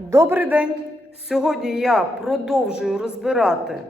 Добрий день! Сьогодні я продовжую розбирати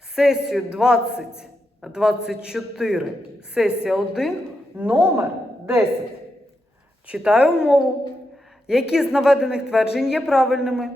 сесію 2024, сесія 1, номер 10. Читаю умову. Які з наведених тверджень є правильними?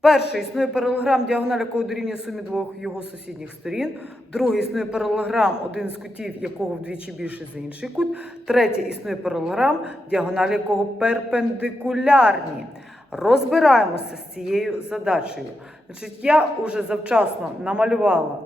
Перше існує паралелограм, діагональ якого дорівнює сумі двох його сусідніх сторін. Другий існує паралелограм, один з кутів якого вдвічі більше за інший кут. Третє існує паралелограм, діагональ якого перпендикулярні. Розбираємося з цією задачею. Значить, я вже завчасно намалювала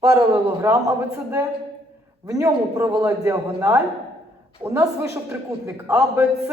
паралелограм АБЦД, в ньому провела діагональ. У нас вийшов трикутник АБЦ.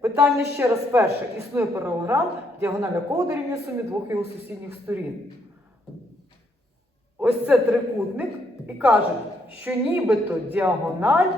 Питання ще раз перше. Існує паралелограм, діагональ якого дорівнює сумі двох його сусідніх сторін. Ось це трикутник і кажуть, що нібито діагональ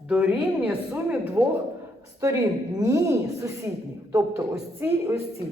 дорівнює сумі двох сторін. Ні, сусідніх. Тобто ось ці ось ці.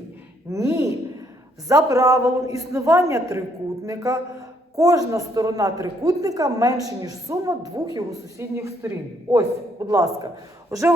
Ні. За правилом існування трикутника кожна сторона трикутника менше, ніж сума двох його сусідніх сторін. Ось, будь ласка. Вже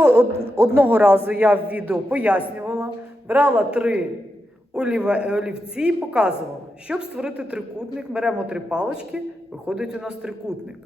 одного разу я в відео пояснювала, брала три олівці і показувала, щоб створити трикутник, беремо три палички, виходить у нас трикутник.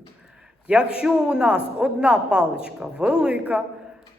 Якщо у нас одна паличка велика,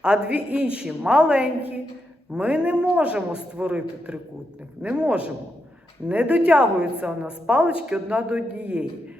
а дві інші маленькі, ми не можемо створити трикутник. Не можемо. Не дотягуються у нас палички одна до однієї.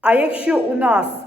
А якщо у нас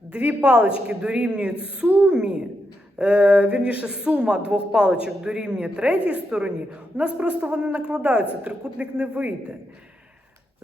дві палички дорівнюють сумі, е, вірніше, сума двох паличок дорівнює третій стороні, у нас просто вони накладаються, трикутник не вийде.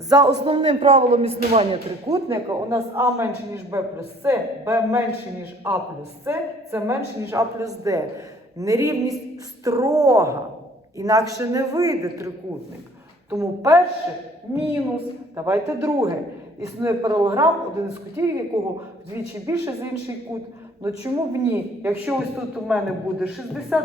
За основним правилом існування трикутника у нас А менше, ніж Б плюс С, Б менше, ніж А плюс С, С менше, ніж А плюс Д. Нерівність строга, інакше не вийде трикутник. Тому перше мінус. Давайте друге. Існує паралелограм, один із кутів, якого вдвічі більше за інший кут. Ну чому б ні? Якщо ось тут у мене буде 60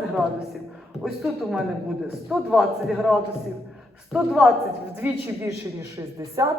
градусів, ось тут у мене буде 120 градусів, 120 вдвічі більше, ніж 60.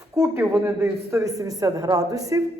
Вкупі вони дають 180 градусів,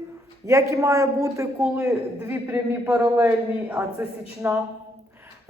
як і має бути, коли дві прямі паралельні, а це січна.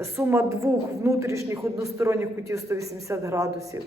Сума двох внутрішніх односторонніх кутів 180 градусів.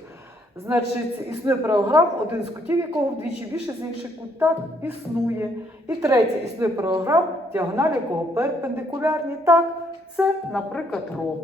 Значить, існує паралелограм, один з кутів якого вдвічі більше за інший кут. Так, існує. І третє, існує паралелограм, діагональ якого перпендикулярні. Так, це, наприклад, ромб.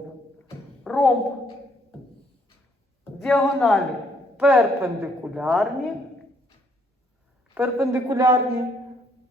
Ромб. Діагоналі перпендикулярні. Перпендикулярні.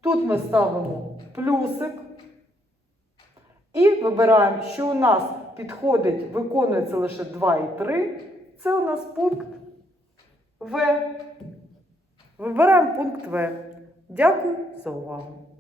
Тут ми ставимо плюсик. І вибираємо, що у нас підходить, виконується лише 2 і 3. Це у нас пункт В. Вибираємо пункт В. Дякую за увагу.